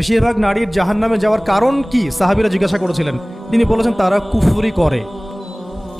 বেশিরভাগ নারীর জাহান নামে যাওয়ার কারণ কি? সাহাবিরা জিজ্ঞাসা করেছিলেন। তিনি বলেছেন, তারা কুফুরি করে।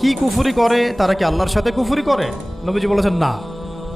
কি কুফুরি করে? তারা কি আল্লাহর সাথে কুফুরি করে? নবীজি বলেছেন, না।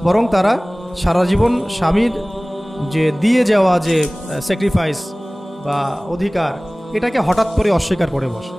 বরং তারা সারা জীবন স্বামীর যে দিয়ে যাওয়া যে স্যাক্রিফাইস বা অধিকার, এটাকে হঠাৎ করে অস্বীকার করে বসে।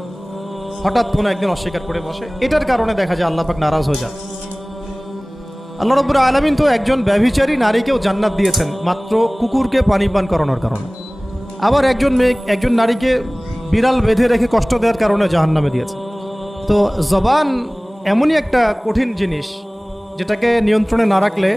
হঠাৎ কোনো একদিন অস্বীকার করে বসে। এটার কারণে দেখা যায় আল্লাহ পাক নারাজ হয়ে যায় আল্লাহ রব্বুর আলমিন তো একজন ব্যভিচারী নারীকেও জান্নাত দিয়েছেন, মাত্র কুকুরকে পানি পান করানোর কারণে। আবার একজন মেয়ে, একজন নারীকে বিড়াল বেঁধে রেখে কষ্ট দেওয়ার কারণে জাহান নামে দিয়েছে। তো জবান এমনই একটা কঠিন জিনিস যেটাকে নিয়ন্ত্রণে না রাখলে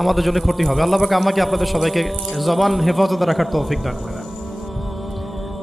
আমাদের জন্য ক্ষতি হবে। আল্লাহ পাক আমাকে, আপনাদের সবাইকে জবান হেফাজতে রাখার তৌফিক দান করে।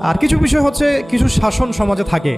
আর কিছু বিষয় হচ্ছে, কিছু শাসন সমাজে থাকে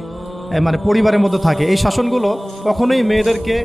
মানে পরিবারের মধ্যে থাকে। এই শাসনগুলো কখনোই মেয়েদেরকে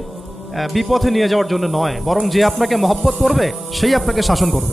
বিপথে নিয়ে যাওয়ার জন্য নয়, বরং যে আপনাকে মহব্বত করবে, সেই আপনাকে শাসন করবে।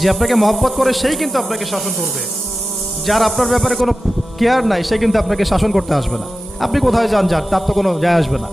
যে আপনাকে মহব্বত করে, সেই কিন্তু আপনাকে শাসন করবে। যার আপনার ব্যাপারে কোনো কেয়ার নাই, সে কিন্তু আপনাকে শাসন করতে আসবে না। আপনি কোথায় যান যান তার তো কোনো যায় আসবে না।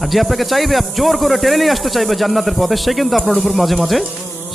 আর যে আপনাকে চাইবে জোর করে টেনে নিয়ে আসতে চাইবে জান্নাতের পথে, সে কিন্তু আপনার উপর মাঝে মাঝে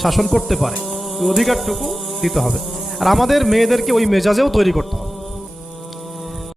শাসন করতে পারে। ওই অধিকারটুকু দিতে হবে। আর আমাদের মেয়েদেরকে ওই মেজাজেও তৈরি করতে হবে।